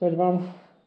Cześć Wam.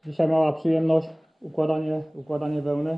Dzisiaj mała przyjemność, układanie, układanie wełny.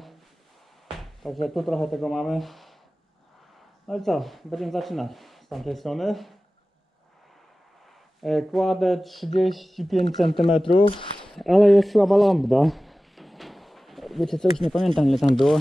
Także tu trochę tego mamy. No i co, będziemy zaczynać z tamtej strony. E, Kładę 35 cm, ale jest słaba lambda. Wiecie co, już nie pamiętam ile tam było.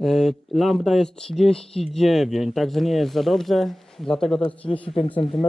E, Lambda jest 39, także nie jest za dobrze, dlatego to jest 35 cm.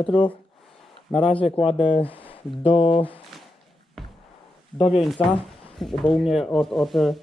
Na razie kładę do, do wieńca, bo u mnie od, od e,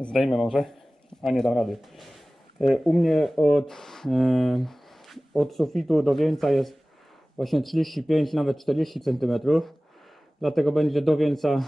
zdejmę może, a nie dam rady. E, U mnie od, e, od sufitu do wieńca jest właśnie 35, nawet 40 cm. Dlatego będzie do wieńca,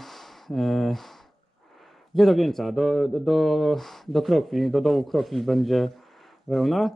nie do wieńca, do, do, do krokwi, do dołu krokwi będzie wełna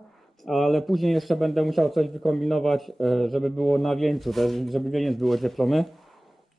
ale później jeszcze będę musiał coś wykombinować, e, żeby było na wieńcu, żeby wieniec był ocieplony.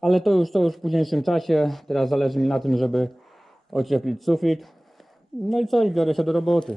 Ale to już, to już w późniejszym czasie. Teraz zależy mi na tym, żeby ocieplić sufit. No i co, i biorę się do roboty.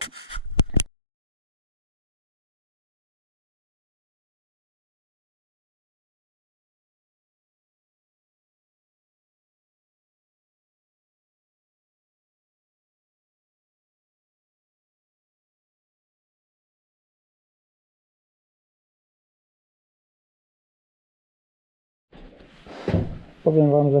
Powiem wam, że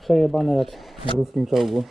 przejebane jak w ruskim czołgu.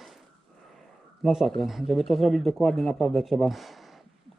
Masakra. Żeby to zrobić dokładnie, naprawdę trzeba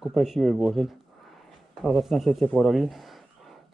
kupę siły włożyć. A zaczyna się ciepło robić.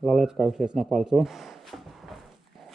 Laleczka już jest na palcu.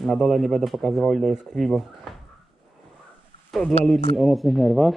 Na dole nie będę pokazywał ile jest krwi, bo to dla ludzi o mocnych nerwach.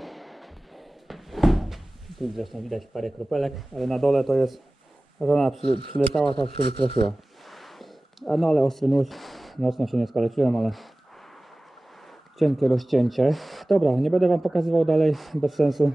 Tu zresztą widać parę kropelek, ale na dole to jest żona przy, przyleciała, tak się wystraszyła. A no ale ostry nóż, mocno się nie skaleczyłem, ale cienkie rozcięcie. Dobra, nie będę Wam pokazywał dalej, bez sensu.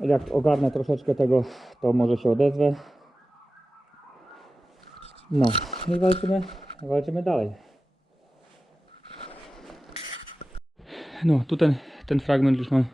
Jak ogarnę troszeczkę tego, to może się odezwę. No i walczymy, walczymy dalej. No, tu ten, ten fragment już mam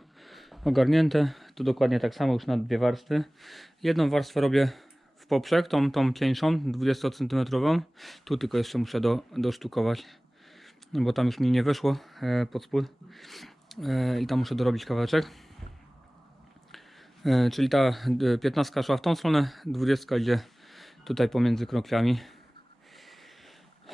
ogarnięty. Tu dokładnie tak samo, już na dwie warstwy. Jedną warstwę robię w poprzek, tą, tą cieńszą, 20 cm. Tu tylko jeszcze muszę do, dosztukować, bo tam już mi nie weszło e, pod spód. E, I tam muszę dorobić kawałeczek. E, czyli ta e, 15 szła w tą stronę, 20 idzie tutaj pomiędzy krokwiami.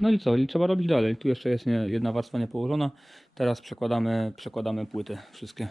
No i co? I trzeba robić dalej. Tu jeszcze jest jedna warstwa niepołożona. Teraz przekładamy, przekładamy płyty wszystkie.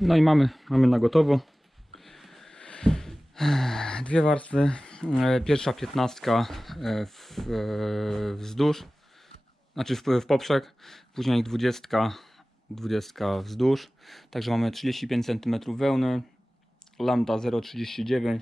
No i mamy, mamy na gotowo. Dwie warstwy. E, Pierwsza piętnastka e, w, e, wzdłuż, znaczy w, w poprzek, później dwudziestka, dwudziestka wzdłuż. Także mamy 35 cm wełny, lambda 0,39.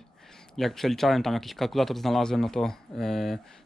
Jak przeliczałem, tam jakiś kalkulator znalazłem, no to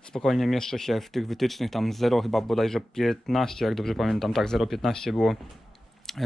spokojnie mieszczę się w tych wytycznych, tam 0 chyba bodajże 15, jak dobrze pamiętam, tak 0,15 było.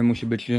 Musi być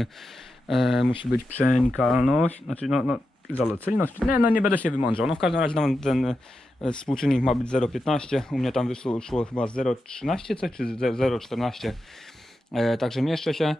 e, musi być przenikalność, znaczy no, no zalocyjność, nie, no nie będę się wymądrzał, no w każdym razie tam ten e, współczynnik ma być 0,15, u mnie tam wyszło szło chyba 0,13 coś, czy 0,14, e, także mieszczę się,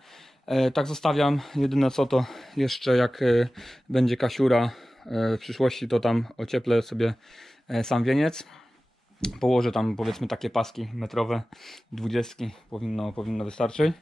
e, tak zostawiam, jedyne co to jeszcze jak e, będzie kasiura e, w przyszłości, to tam ocieplę sobie e, sam wieniec, położę tam powiedzmy takie paski metrowe, 20 powinno, powinno wystarczyć.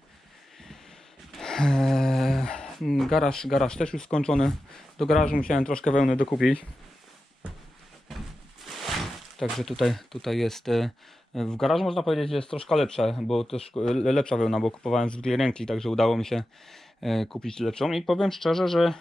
Eee, Garaż, garaż też już skończony. Do garażu musiałem troszkę wełny dokupić. Także tutaj, tutaj jest. e, W garażu można powiedzieć jest troszkę lepsze, bo też e, lepsza wełna, bo kupowałem z drugiej ręki, także udało mi się e, kupić lepszą. I powiem szczerze, że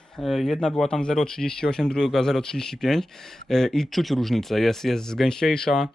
jedna była tam 0,38, druga 0,35 e, i czuć różnicę. Jest, jest gęściejsza,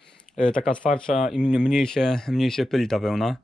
taka twardsza i mniej się, mniej się pyli ta wełna.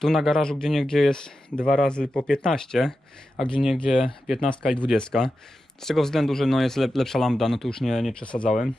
Tu na garażu gdzie niegdzie jest dwa razy po 15, a gdzie niegdzie 15 i 20. Z tego względu, że no jest lep, lepsza lambda, no to już nie, nie przesadzałem.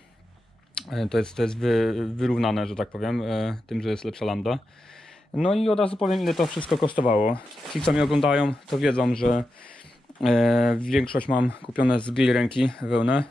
E, To jest, to jest wy, wyrównane, że tak powiem, e, tym, że jest lepsza lambda. No i od razu powiem, ile to wszystko kosztowało. Ci, co mnie oglądają, to wiedzą, że e, większość mam kupione z drugiej ręki wełnę.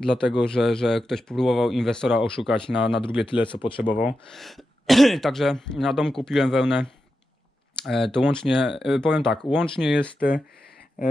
Dlatego, że, że ktoś próbował inwestora oszukać na, na drugie tyle, co potrzebował. Także na dom kupiłem wełnę. E, To łącznie, e, powiem tak, łącznie jest e,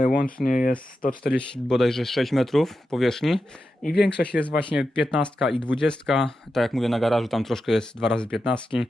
Łącznie jest 140 bodajże 6 metrów powierzchni i większość jest właśnie 15 i 20. Tak jak mówię na garażu tam troszkę jest 2 razy 15.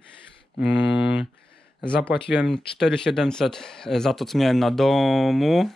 Mm, Zapłaciłem 4700 za to co miałem na domu.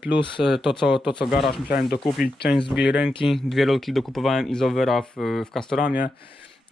Plus to co, to co garaż musiałem dokupić, część z drugiej ręki, dwie rolki dokupowałem Izovera w, w Castoramie,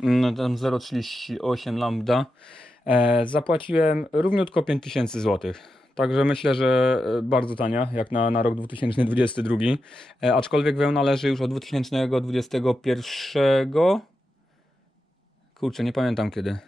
Mm, tam 0,38 lambda. E, Zapłaciłem równiutko 5000 zł. Także myślę, że e, bardzo tania, jak na, na rok 2022. E, aczkolwiek wełna leży już od 2021. Kurczę, nie pamiętam kiedy.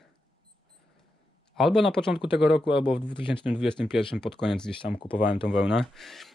Albo na początku tego roku, albo w 2021 pod koniec gdzieś tam kupowałem tą wełnę.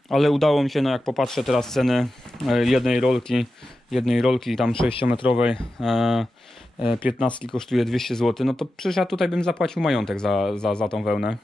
Ale udało mi się, no jak popatrzę teraz ceny jednej rolki, jednej rolki tam 6-metrowej, e, e, 15 kosztuje 200 zł, no to przecież ja tutaj bym zapłacił majątek za, za, za tą wełnę.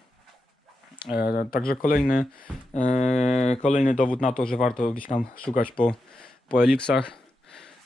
E, Także kolejny, e, kolejny dowód na to, że warto gdzieś tam szukać po, po eliksach.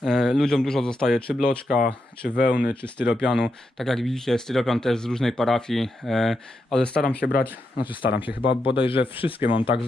E, Ludziom dużo zostaje czy bloczka, czy wełny, czy styropianu. Tak jak widzicie, styropian też z różnej parafii, e, ale staram się brać, znaczy staram się chyba bodajże wszystkie mam tak,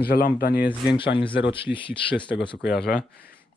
że lambda nie jest większa niż 0,33 z tego co kojarzę.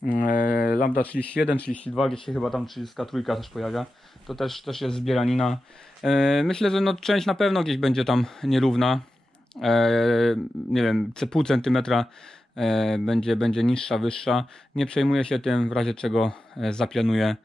E, Lambda 31, 32, gdzieś się chyba tam 33 też pojawia. To też, też jest zbieranina. E, Myślę, że no część na pewno gdzieś będzie tam nierówna. E, Nie wiem, c- pół centymetra będzie, będzie niższa, wyższa. Nie przejmuję się tym, w razie czego zaplanuję.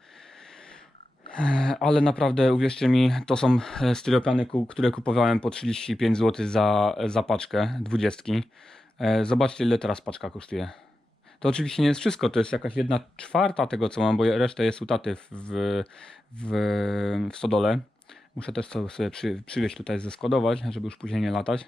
Ale naprawdę, uwierzcie mi, to są styropiany, które kupowałem po 35 zł za, za paczkę 20. E, Zobaczcie, ile teraz paczka kosztuje. To oczywiście nie jest wszystko, to jest jakaś jedna czwarta tego, co mam, bo reszta jest u taty w, w, w stodole. Muszę też sobie przy, przywieźć tutaj zeskładować, żeby już później nie latać.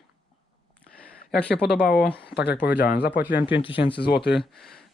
Jak się podobało, tak jak powiedziałem, zapłaciłem 5000 zł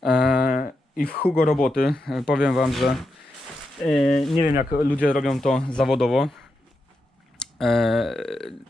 e, i w Hugo roboty. E, powiem Wam, że e, nie wiem jak ludzie robią to zawodowo. E,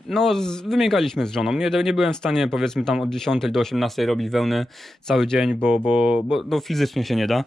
no, z, wymiękaliśmy z żoną. Nie, nie byłem w stanie, powiedzmy, tam od 10 do 18 robić wełny cały dzień, bo, bo, bo no, fizycznie się nie da.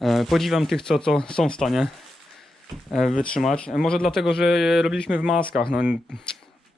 E, podziwiam tych, co, co są w stanie e, wytrzymać. Może dlatego, że robiliśmy w maskach. No,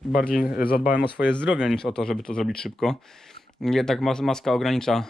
bardziej zadbałem o swoje zdrowie niż o to, żeby to zrobić szybko. Jednak mas maska ogranicza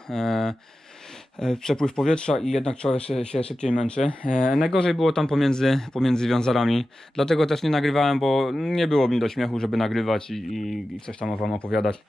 przepływ powietrza i jednak człowiek się, się szybciej męczy. E, najgorzej było tam pomiędzy, pomiędzy wiązarami, dlatego też nie nagrywałem, bo nie było mi do śmiechu, żeby nagrywać i, i, i coś tam wam opowiadać.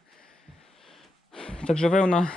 Także wełna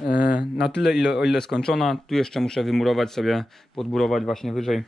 e, na tyle, ile, o ile skończona. Tu jeszcze muszę wymurować sobie, podburować właśnie wyżej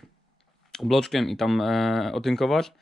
bloczkiem i tam e, otynkować.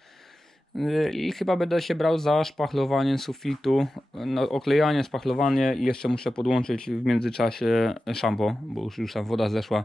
I chyba będę się brał za szpachlowanie sufitu, no, oklejanie, szpachlowanie i jeszcze muszę podłączyć w międzyczasie szambo, bo już, już tam woda zeszła,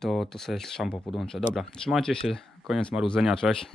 to, to sobie szambo podłączę. Dobra, trzymajcie się, koniec marudzenia, cześć.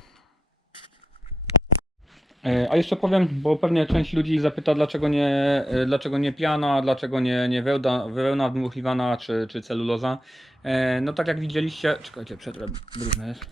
E, A jeszcze powiem, bo pewnie część ludzi zapyta, dlaczego nie, e, dlaczego nie piana, dlaczego nie, nie wełna, wełna dmuchliwana czy, czy celuloza. E, No tak jak widzieliście, czekajcie, przetrę, brudne jest.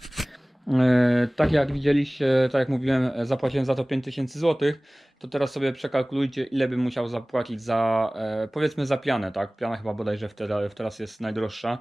E, Tak jak widzieliście, tak jak mówiłem, e, zapłaciłem za to 5000 zł, to teraz sobie przekalkulujcie, ile bym musiał zapłacić za, e, powiedzmy za pianę, tak? Piana chyba bodajże wtedy, teraz jest najdroższa.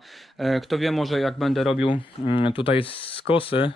Kto wie, może jak będę robił mm, tutaj skosy,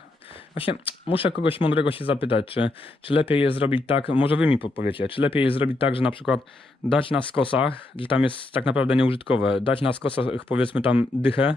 właśnie muszę kogoś mądrego się zapytać, czy, czy lepiej jest zrobić tak, może wy mi podpowiecie, czy lepiej jest zrobić tak, że na przykład dać na skosach, i tam jest tak naprawdę nieużytkowe, dać na skosach powiedzmy tam dychę,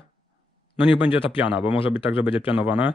no niech będzie ta piana, bo może być tak, że będzie pianowane.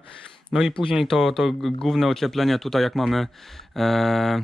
No i później to, to główne ocieplenie tutaj jak mamy e,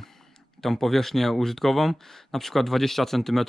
tą powierzchnię użytkową, na przykład 20 cm e,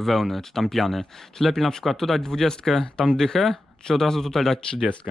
wełny, czy tam piany. Czy lepiej na przykład tu dać 20, tam dychę, czy od razu tutaj dać 30?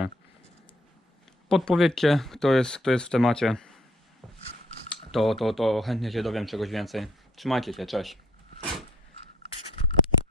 Podpowiedzcie, kto jest, kto jest w temacie. To, to, to chętnie się dowiem czegoś więcej. Trzymajcie się, cześć.